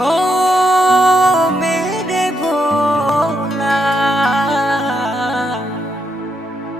हो मेरे भोला।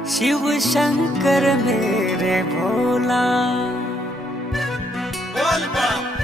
शिव शंकर मेरे भोला। ए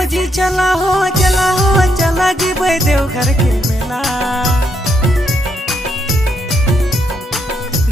भजी चला हो चला हो, चला जी देवघर के मेला।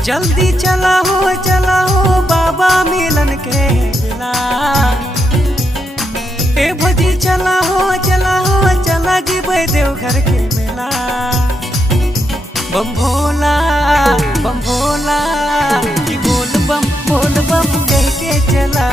जल्दी चला हो चला हो, बाबा मिलन के मिला। ए भजी चला हो चला हो, चला जी देवघर के मेला। बम भोला बम भोला बोल बम बोल बम कह के चला।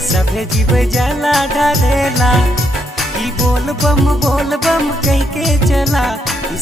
सभे जीव जला ढालेला। ई बोल बम बोल बम कह के चला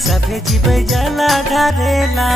सभे जीव जला ढालेला।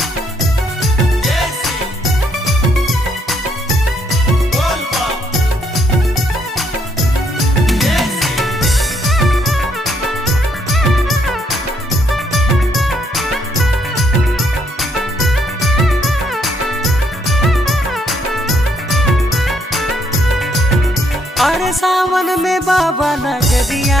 अरे सावन में बाबा नगरिया,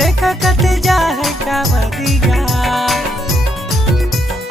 देखा कते जा है कांवरिया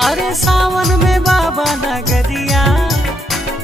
अरे सावन में बाबा नगरिया,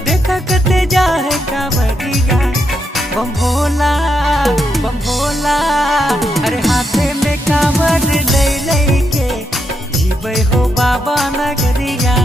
देखा कते जा है कांवरिया बम भोला बम भोला अरे हाथे में कांवर ले ले के जीवे हो बाबा नगरिया।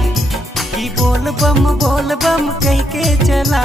की बोल बम बोल बम कह के चला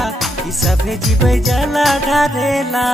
ई जीव जला ढारेला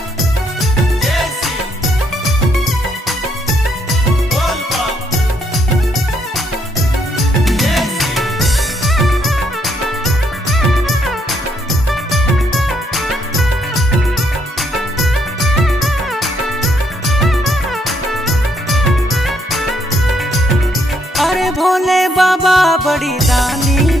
भोले बाबा बड़ी दानी,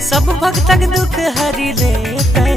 सब भक्तक दुख हरि लेते।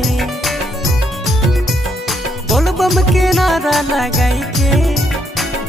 बोल बम के नारा लगाई के,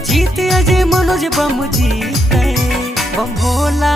जीते अजय मनोज बम जीते। बम भोला।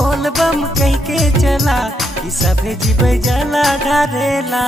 बोल बम कह के चला ई सभे जीवे जला ढारेला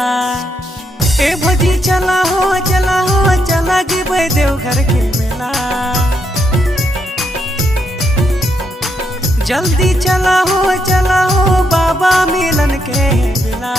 ए भजी चला हो चला हो, चला जीवे देवघर के मेला। जल्दी चला हो चला हो, बाबा मिलन के मिला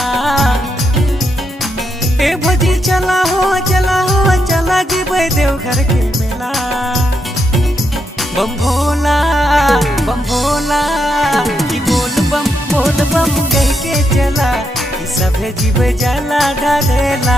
ए भजी चला हो चला हो, चला जीवे देवघर के मेला। बम सभे जीव जला ढालेला।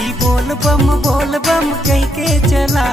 ई बोल बम बोल बम, कह के चला।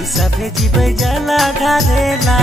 ई सभे जीव जला ढालेला।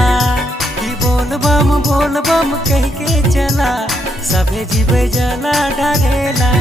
ई बोल बम बोल बम, कह के चला। सब जीव जला ढालेला।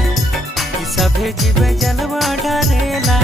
ई सभे जीव जलवा ढालेला।